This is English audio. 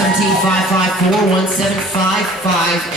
SMT 554 1755